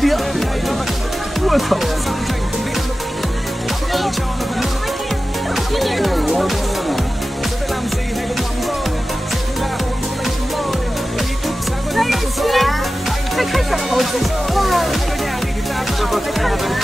我的，我操！快看小猴子！哇！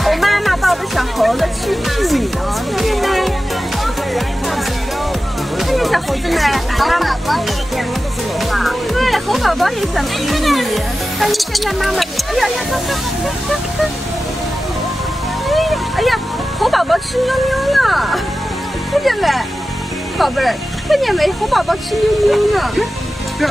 我妈妈抱着小猴子吃玉米哦，看见没？看见小猴子没？猴宝宝也想吃了。对，猴宝宝也想吃玉米，但是现在妈妈，哎呀呀，吃妞妞呢，看见没？宝贝儿，看见没？猴宝宝吃妞妞呢。哎呀，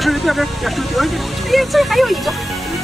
这还有一个，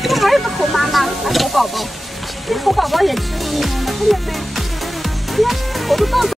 这还有个猴妈妈，猴宝宝，这猴宝宝也吃妞妞呢，看见没？哎呀，猴子抱着。